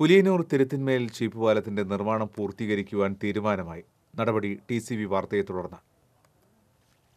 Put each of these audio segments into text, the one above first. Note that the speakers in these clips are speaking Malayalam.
പുലിയന്നൂർ തിരുത്തിന്മേൽ ചീപ്പ് പാലത്തിന്റെ നിർമ്മാണം പൂർത്തീകരിക്കുവാൻ തീരുമാനമായി. നടപടി ടി സി വി വാർത്തയെ തുടർന്ന്.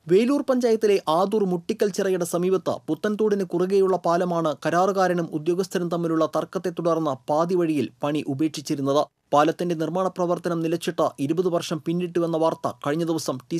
വേലൂർ പഞ്ചായത്തിലെ ആദൂർ മുട്ടിക്കൽ ചിറയുടെ സമീപത്ത് പുത്തൻതോടിന് കുറുകെയുള്ള പാലമാണ് കരാറുകാരനും ഉദ്യോഗസ്ഥരും തമ്മിലുള്ള തർക്കത്തെ തുടർന്ന് പാതിവഴിയിൽ പണി ഉപേക്ഷിച്ചിരുന്നത്. പാലത്തിന്റെ നിർമ്മാണ പ്രവർത്തനം നിലച്ചിട്ട് ഇരുപത് വർഷം പിന്നിട്ടുവെന്ന വാർത്ത കഴിഞ്ഞ ദിവസം ടി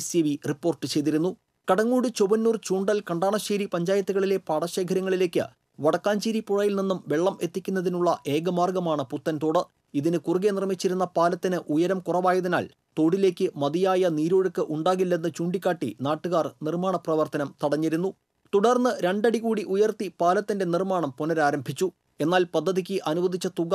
റിപ്പോർട്ട് ചെയ്തിരുന്നു. കടങ്ങൂട് ചൊവ്വന്നൂർ ചൂണ്ടൽ കണ്ടാണശ്ശേരി പഞ്ചായത്തുകളിലെ പാടശേഖരങ്ങളിലേക്ക് വടക്കാഞ്ചേരി പുഴയിൽ നിന്നും വെള്ളം എത്തിക്കുന്നതിനുള്ള ഏകമാർഗമാണ് പുത്തൻതോട്. ഇതിന് കുറുകെ നിർമ്മിച്ചിരുന്ന പാലത്തിന് ഉയരം കുറവായതിനാൽ തോടിലേക്ക് മതിയായ നീരൊഴുക്ക് ഉണ്ടാകില്ലെന്ന് ചൂണ്ടിക്കാട്ടി നാട്ടുകാർ നിർമ്മാണ പ്രവർത്തനം തടഞ്ഞിരുന്നു. തുടർന്ന് രണ്ടടി കൂടി ഉയർത്തി പാലത്തിന്റെ നിർമ്മാണം പുനരാരംഭിച്ചു. എന്നാൽ പദ്ധതിക്ക് അനുവദിച്ച തുക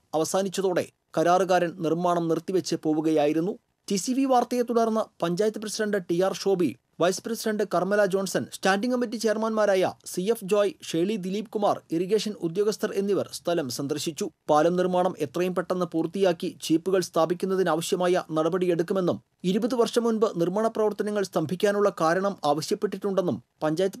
അവസാനിച്ചതോടെ കരാറുകാരൻ നിർമ്മാണം നിർത്തിവെച്ച് പോവുകയായിരുന്നു. ടി സി വി വാർത്തയെ തുടർന്ന് panchayat president T R Shobi vice president Karmala Johnson standing committee ചെയർമാൻമാരായ C F Joy Shelly Dileep Kumar irrigation ഉദ്യോഗസ്ഥർ എന്നിവർ സ്ഥലം സന്ദർശിച്ചു. പാലം നിർമ്മാണം എത്രയും പെട്ടെന്ന് പൂർത്തിയാക്കി ചീപ്പുകൾ സ്ഥാപിക്കുന്നതിനാവശ്യമായ നടപടിയെടുക്കുമെന്നും ഇരുപത് വർഷം മുൻപ് നിർമ്മാണ പ്രവർത്തനങ്ങൾ സ്തംഭിക്കാനുള്ള കാരണം ആവശ്യപ്പെട്ടിട്ടുണ്ടെന്നും panchayat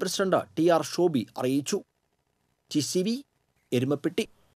president T R Shobi അറിയിച്ചു. ടി എരുമപ്പെട്ടി.